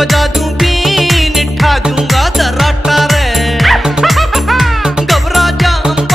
बजा